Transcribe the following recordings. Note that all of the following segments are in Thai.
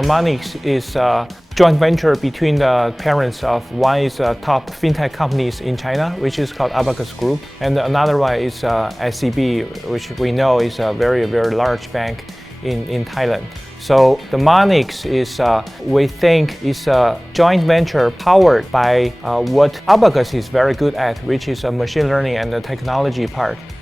Monix is a joint venture between the parents of one is uh, top fintech companies in China, which is called Abacus Group, and another one is uh, SCB, which we know is a very very large bank in, in Thailand. So the Monix is, uh, we think, is a joint venture powered by uh, what Abacus is very good at, which is a machine learning and the technology part.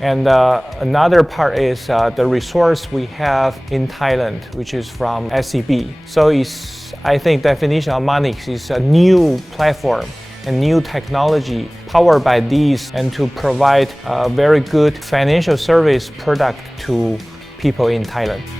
And uh, another part is uh, the resource we have in Thailand, which is from SCB. So it's, I think, definition of Monix is a new platform and new technology powered by these and to provide a very good financial service product to people in Thailand.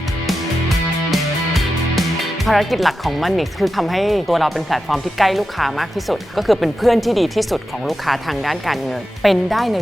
ภารกิจหลักของมันนี่คือทำให้ตัวเราเป็นแพลตฟอร์มที่ใกล้ลูกค้ามากที่สุด ก็คือเป็นเพื่อนที่ดีที่สุดของลูกค้าทางด้านการเงิน เป็นได้ใน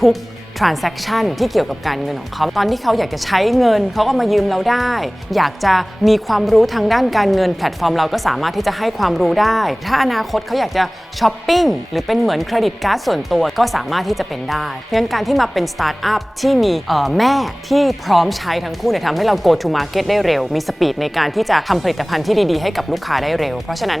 ทุกๆ transaction ที่เกี่ยวกับการเงินของเขา ตอนที่เขาอยากจะใช้เงินเขาก็มายืมเราได้ อยากจะมีความรู้ทางด้านการเงินแพลตฟอร์มเราก็สามารถที่จะให้ความรู้ได้ ถ้าอนาคตเขาอยากจะช้อปปิ้งหรือเป็นเหมือนเครดิตการ์ดส่วนตัวก็สามารถที่จะเป็นได้ เพราะฉะนั้นการที่มาเป็นสตาร์ทอัพที่มีแม่ที่พร้อมใช้ทั้งคู่เนี่ยทำให้เรา go to market ได้เร็ว มีสปีดในการที่จะทำผลิตภัณฑ์ที่ดีๆให้กับลูกค้าได้เร็ว เพราะฉะนั้น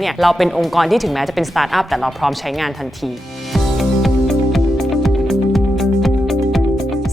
เนี่ยเราเป็นองค์กรที่ถึงแม้จะเป็นสตาร์ทอัพแต่เราพร้อมใช้งานทันที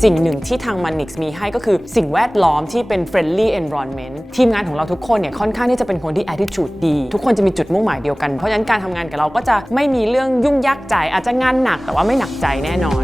สิ่งหนึ่งที่ทาง Manix มีให้ก็คือสิ่งแวดล้อมที่เป็น friendly environment ทีมงานของเราทุกคนเนี่ยค่อนข้างที่จะเป็นคนที่ attitude ดี ทุกคนจะมีจุดมุ่งหมายเดียวกัน เพราะฉะนั้นการทำงานกับเราก็จะไม่มีเรื่องยุ่งยากใจ อาจจะงานหนักแต่ว่าไม่หนักใจแน่นอน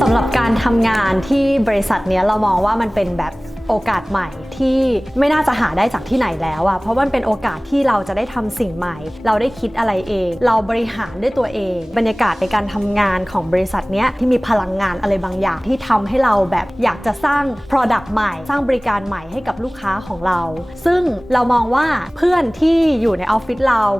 สำหรับการทำงานที่บริษัทเนี้ยเรามองว่ามันเป็นแบบโอกาสใหม่ ที่ไม่น่าจะหาได้จากที่ไหนแล้วอะเพราะมันเป็นโอกาสที่เราจะได้ทำสิ่งใหม่ เราได้คิดอะไรเอง เราบริหารด้วยตัวเอง บรรยากาศในการทำงานของบริษัทเนี้ยที่มีพลังงานอะไรบางอย่างที่ทำให้เราแบบอยากจะสร้าง Product ใหม่ สร้างบริการใหม่ให้กับลูกค้าของเรา ซึ่งเรามองว่าเพื่อนที่อยู่ในออฟฟิศเรา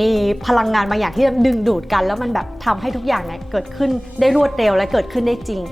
มีพลังงานบางอย่างที่ดึงดูดกัน แล้วมันแบบทำให้ทุกอย่างเนี่ยเกิดขึ้นได้รวดเร็วและเกิดขึ้นได้จริง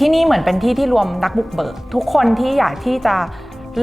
ที่นี่เหมือนเป็นที่ที่รวมนักบุกเบิก ทุกคนที่อยากที่จะ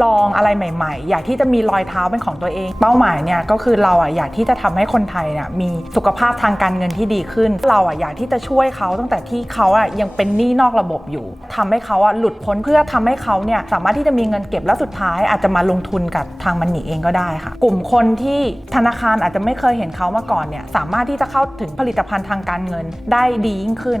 ลองอะไรใหม่ ๆ อยากที่จะมีรอยเท้าเป็นของตัวเอง เป้าหมายเนี่ยก็คือเราอะอยากที่จะทำให้คนไทยเนี่ยมีสุขภาพทางการเงินที่ดีขึ้น เราอะอยากที่จะช่วยเขาตั้งแต่ที่เขาอะยังเป็นหนี้นอกระบบอยู่ทำให้เขาอะหลุดพ้นเพื่อทำให้เขาเนี่ยสามารถที่จะมีเงินเก็บและสุดท้าย อาจจะมาลงทุนกับทางมันนี่เองก็ได้ค่ะ กลุ่มคนที่ธนาคารอาจจะไม่เคยเห็นเขามาก่อนเนี่ยสามารถที่จะเข้าถึงผลิตภัณฑ์ทางการเงินได้ดียิ่งขึ้น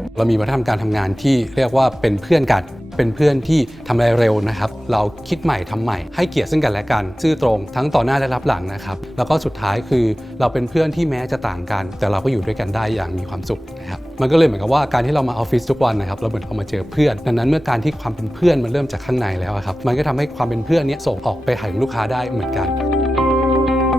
เรามีวัฒนธรรมการทำงานที่เรียกว่าเป็นเพื่อนกัน เป็นเพื่อนที่ทำอะไรเร็วนะครับ เราคิดใหม่ทำใหม่ ให้เกียรติซึ่งกันและกัน ซื่อตรงทั้งต่อหน้าและรับหลังนะครับ แล้วก็สุดท้ายคือเราเป็นเพื่อนที่แม้จะต่างกัน แต่เราก็อยู่ด้วยกันได้อย่างมีความสุขนะครับมันก็เลยเหมือนกับว่าการที่เรามาออฟฟิศทุกวันนะครับเราเหมือนเรามาเจอเพื่อน ดังนั้นเมื่อการที่ความเป็นเพื่อนมันเริ่มจากข้างในแล้วครับมันก็ทำให้ความเป็นเพื่อนนี้ส่งออกไปหาลูกค้าได้เหมือนกัน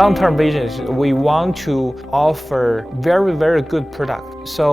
long-term vision is we want to offer very very good product so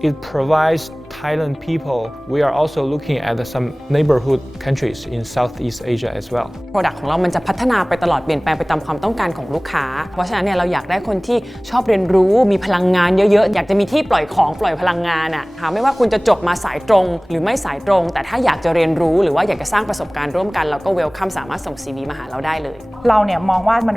it provides thailand people we are also looking at some neighborhood countries in southeast asia as well Product ของเรามันจะพัฒนาไปตลอดเปลี่ยนแปลงไปตามความต้องการของลูกค้า เพราะฉะนั้นเนี่ยเราอยากได้คนที่ชอบเรียนรู้มีพลังงานเยอะๆ อยากจะมีที่ปล่อยของปล่อยพลังงานอะค่ะไม่ว่าคุณจะจบมาสายตรง หรือไม่สายตรง แต่ถ้าอยากจะเรียนรู้หรือว่าอยากจะสร้างประสบการณ์ร่วมกันเราก็เวลคัมสามารถส่ง CV มาหาเราได้เลย เราเนี่ยมองว่ามัน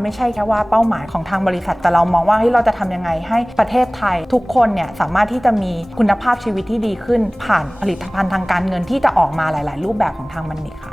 ไม่ใช่แค่ว่าเป้าหมายของทางบริษัท แต่เรามองว่าเฮ้ยเราจะทำยังไงให้ประเทศไทย ทุกคนเนี่ยสามารถที่จะมีคุณภาพชีวิตที่ดีขึ้นผ่านผลิตภัณฑ์ทางการเงินที่จะออกมาหลาย ๆ รูปแบบของทางมันนี่ค่ะ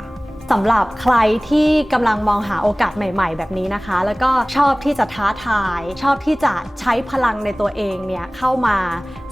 สำหรับใครที่กำลังมองหาโอกาสใหม่ ๆ แบบนี้นะคะ แล้วก็ชอบที่จะท้าทาย ชอบที่จะใช้พลังในตัวเองเนี่ยเข้ามา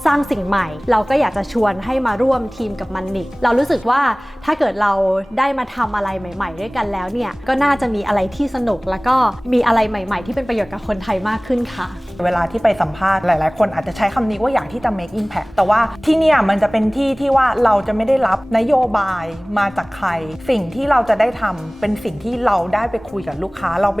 สร้างสิ่งใหม่ เราก็อยากจะชวนให้มาร่วมทีมกับมันนิกเรารู้สึกว่าถ้าเกิดเราได้มาทำอะไรใหม่ ๆ ด้วยกันแล้วเนี่ยก็น่าจะมีอะไรที่สนุก แล้วก็มีอะไรใหม่ ๆ ที่เป็นประโยชน์กับคนไทยมากขึ้นค่ะ เวลาที่ไปสัมภาษณ์หลาย ๆ คนอาจจะใช้คำนี้ว่าอยากที่จะ make impact แต่ว่าที่เนี่ยมันจะเป็นที่ที่ว่าเราจะไม่ได้รับนโยบายมาจากใคร สิ่งที่เราจะได้ทำเป็นสิ่งที่เราได้ไปคุยกับลูกค้า เราไป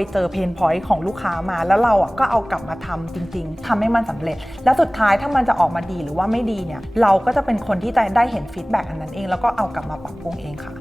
เจอเพนพอยต์ของลูกค้ามา แล้วเราอะก็เอากลับมาทำจริง ๆทำให้มันสำเร็จ แล้วสุดท้ายถ้ามันจะออกมาดีหรือว่าไม่ดีเนี่ยเราก็จะเป็นคนที่จะได้เห็นฟีดแบ็กอันนั้นเอง แล้วก็เอากลับมาปรับปรุงเองค่ะ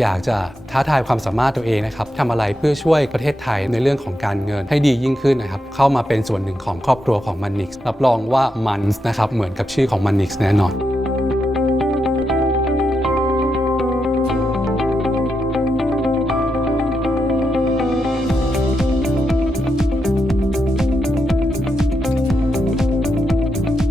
อยากจะท้าทายความสามารถตัวเองนะครับทำอะไรเพื่อช่วยประเทศไทยในเรื่องของการเงินให้ดียิ่งขึ้นนะครับ เข้ามาเป็นส่วนหนึ่งของครอบครัวของมันนิกรับรองว่ามันนะครับ เหมือนกับชื่อของมันนิกแน่นอน